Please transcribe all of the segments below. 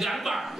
两板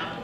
now.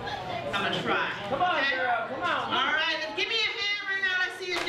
I'm gonna try. Come on, okay? girl. Come on. All right, give me a hand right now. I see you, John.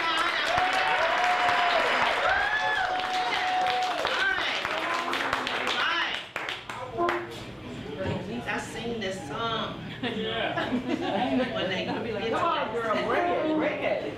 see it, I sing This song. Yeah. when they, I'll be like, come on, girl, break it, break it.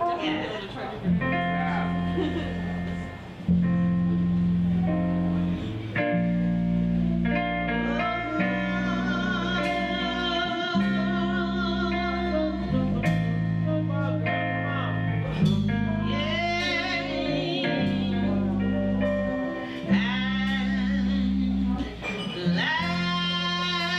Yeah.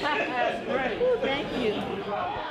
That's great. Thank you.